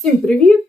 Всім привіт!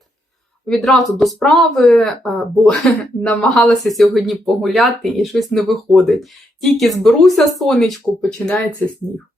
Відразу до справи, е, бо намагалася сьогодні погуляти і щось не виходить. Тільки зберуся сонечко, починається сніг.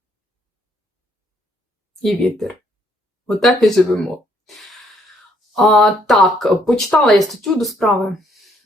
І вітер. Отак і живемо. А, так, почитала я статтю до справи.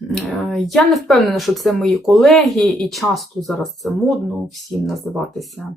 Е, Я не впевнена, що це мої колеги, і часто зараз це модно всім називатися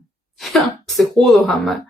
психологами.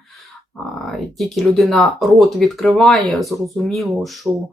Тільки людина рот відкриває, зрозуміло, що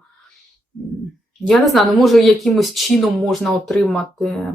я не знаю, ну може якимось чином можна отримати,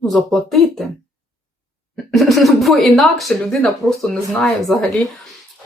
ну, заплатити. Бо інакше людина просто не знає взагалі,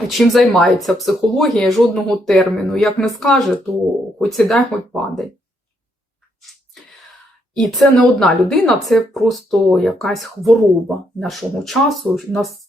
чим займається психологія, жодного терміну. Як не скаже, то хоч сідай, хоч падай. І це не одна людина, це просто якась хвороба нашого часу. У нас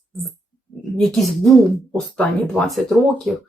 якийсь бум останні 20 років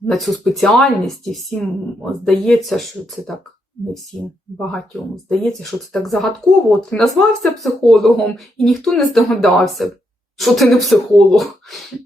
на цю спеціальність, і всім здається, що це так, не всім багатьом здається, що це так загадково. Ти назвався психологом, і ніхто не здогадався, що ти не психолог.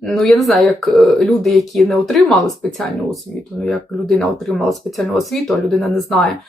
Ну, я не знаю, як е, люди, які не отримали спеціальну освіту, ну як людина отримала спеціальну освіту, а людина не знає,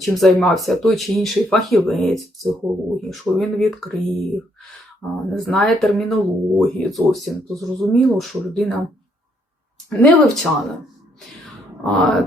чим займався той чи інший фахівець в психології, що він відкрив, не знає термінології зовсім, то зрозуміло, що людина не вивчала.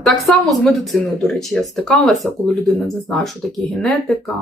Так само з медициною, до речі, я стикалася, коли людина не знає, що таке генетика,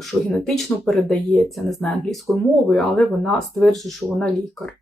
що генетично передається, не знає англійської мови, але вона стверджує, що вона лікар.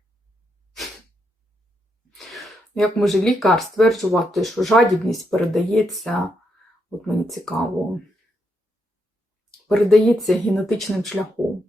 Як може лікар стверджувати, що жадібність передається, от мені цікаво, передається генетичним шляхом,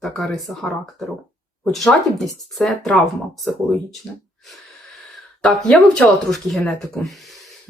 така риса характеру. Хоч жадібність це травма психологічна. Так, я вивчала трошки генетику,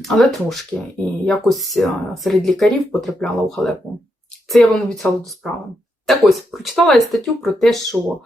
але трошки. І якось е, серед лікарів потрапляла у халепу. Це я вам обіцяла до справи. Так ось, прочитала я статтю про те, що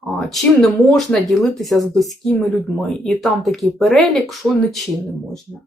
а, чим не можна ділитися з близькими людьми. І там такий перелік, що нічим не можна.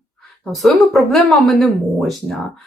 Там своїми проблемами не можна,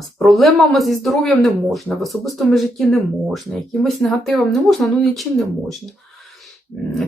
з проблемами зі здоров'ям не можна, в особистому житті не можна, якимось негативом не можна, ну нічим не можна.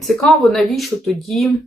Цікаво, навіщо тоді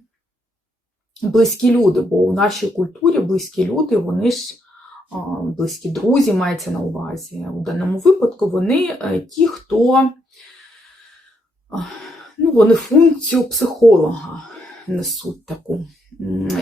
близькі люди, бо у нашій культурі близькі люди, вони ж близькі друзі мається на увазі. У даному випадку вони е, ті, хто ну, вони функцію психолога несуть таку.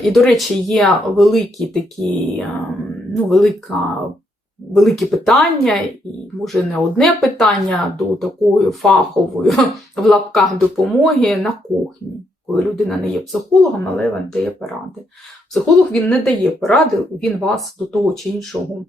І, до речі, є великі такі, ем, ну, велика, великі питання, і може не одне питання до такої фахової в лапках допомоги на кухні коли людина не є психологом, але він дає поради. Психолог він не дає поради, він вас до того чи іншого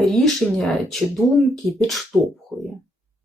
рішення чи думки підштовхує,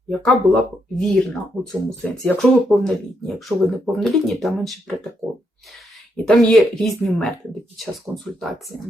яка була б вірна у цьому сенсі, якщо ви повнолітні. Якщо ви не повнолітні, там інший протокол. І там є різні методи під час консультації.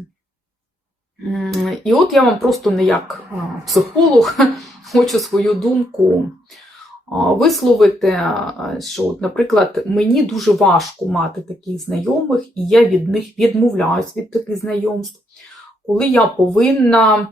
І от я вам просто не як психолог хочу свою думку висловити, що, наприклад, мені дуже важко мати таких знайомих, і я від них відмовляюсь від таких знайомств, коли я повинна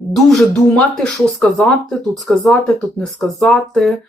дуже думати, що сказати, тут сказати, тут не сказати.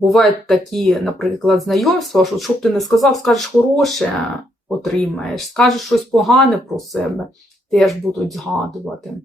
Бувають такі, наприклад, знайомства, що щоб ти не сказав, скажеш хороше, отримаєш, скажеш щось погане про себе, теж будуть згадувати.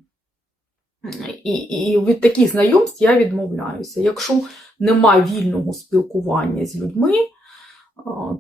І, і від таких знайомств я відмовляюся. Якщо нема вільного спілкування з людьми,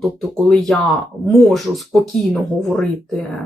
тобто, коли я можу спокійно говорити,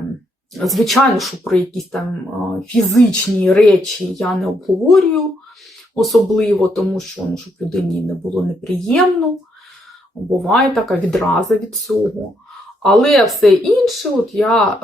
звичайно, що про якісь там фізичні речі я не обговорюю особливо, тому що ну, щоб людині не було неприємно, буває така відраза від цього. Але все інше, от я.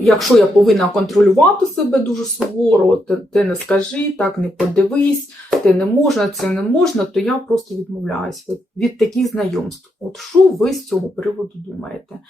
Якщо я повинна контролювати себе дуже суворо, ти, не скажи, так не подивись, ти не можна, це не можна, то я просто відмовляюся від, від таких знайомств. От що ви з цього приводу думаєте?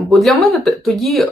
Бо для мене тоді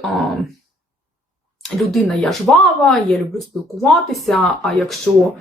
людина я жвава, я люблю спілкуватися, а якщо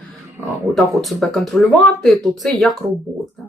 отак от себе контролювати, то це як робота.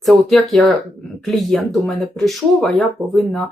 Це от як я клієнт до мене прийшов, а я повинна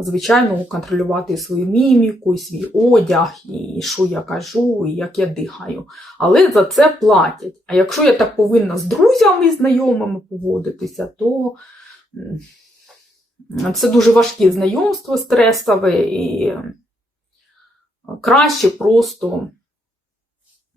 звичайно, контролювати свою міміку, свій одяг, і що я кажу, і як я дихаю. Але за це платять. А якщо я так повинна з друзями і знайомими поводитися, то це дуже важкі знайомства стресове, і краще просто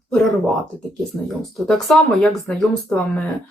перервати такі знайомства. Так само, як з знайомствами,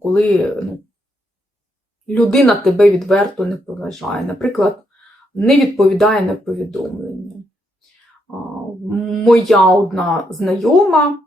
коли ну, людина тебе відверто не поважає. Наприклад, не відповідає на повідомлення. Моя одна знайома,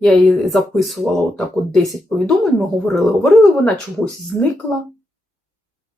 я їй записувала отак от 10 повідомлень, ми говорили, говорили, вона чогось зникла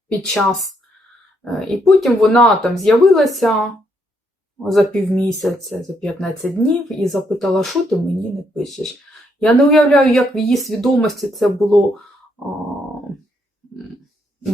під час. Е, І потім вона там з'явилася за півмісяця, за 15 днів, і запитала, що ти мені не пишеш. Я не уявляю, як в її свідомості це було а,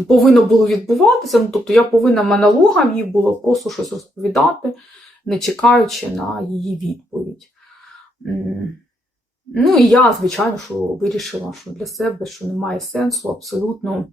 повинно було відбуватися. Ну, тобто я повинна монологам їй було просто щось розповідати, не чекаючи на її відповідь. Ну і я, звичайно, що вирішила, що для себе що немає сенсу абсолютно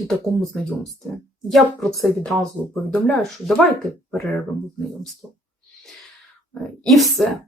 у такому знайомстві. Я про це відразу повідомляю, що давайте перервемо знайомство. Е, І все.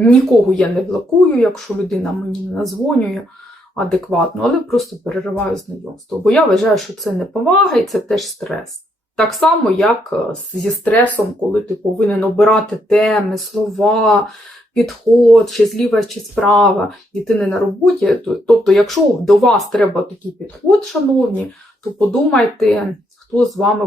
Нікого я не блокую, якщо людина мені не назвонює адекватно, але просто перериваю знайомство. Бо я вважаю, що це не повага і це теж стрес. Так само, як е, зі стресом, коли ти повинен обирати теми, слова, підход, чи зліва, чи справа, і ти не на роботі. Тобто, якщо до вас треба такий підход, шановні, то подумайте, хто з вами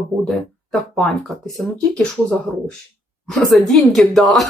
буде так панькатися. Ну тільки що за гроші. За деньги, да.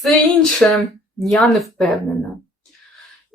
Все інше я не впевнена.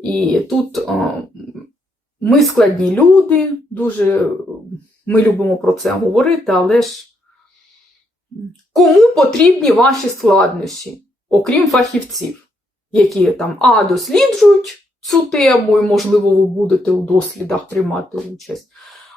І тут е, ми складні люди, дуже ми любимо про це говорити, але ж кому потрібні ваші складнощі, окрім фахівців, які там А досліджують цю тему, і, можливо, ви будете у дослідах приймати участь.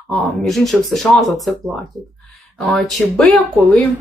А, між іншим, в США за це платять. А, чи Б, коли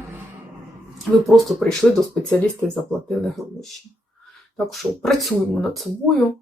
ви просто прийшли до спеціаліста і заплатили гроші. Так що працюємо над собою.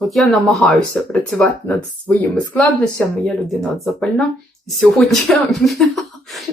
От я намагаюся працювати над своїми складнощами, я людина запальна. Сьогодні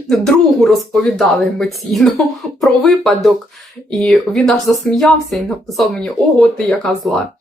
другу розповідала емоційно про випадок, і він аж засміявся і написав мені: Ого, ти яка зла.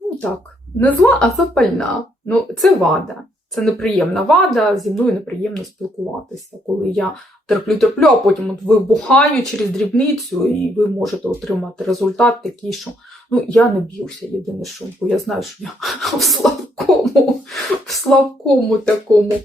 Ну так, не зла, а запальна. Ну, це вада. Це неприємна вада, зі мною неприємно спілкуватися, коли я терплю, терплю, а потім от вибухаю через дрібницю, і ви можете отримати результат такий, що ну, я не б'юся, єдине що, бо я знаю, що я в слабкому, в слабкому такому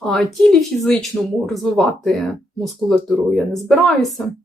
а, тілі фізичному розвивати мускулатуру я не збираюся.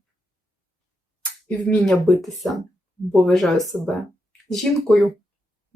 І вміння битися, бо вважаю себе жінкою.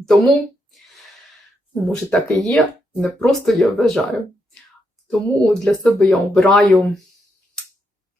Тому, може, так і є, не просто я вважаю. Тому для себе я обираю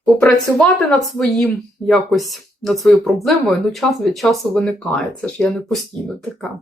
попрацювати над своїм, якось над своєю проблемою, ну час від часу виникає. Це ж я не постійно така.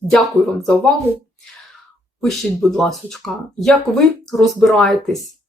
Дякую вам за увагу. Пишіть, будь ласка, як ви розбираєтесь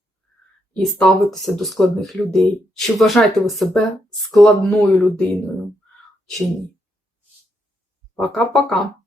і ставитеся до складних людей? Чи вважаєте ви себе складною людиною, чи ні? Пока-пока.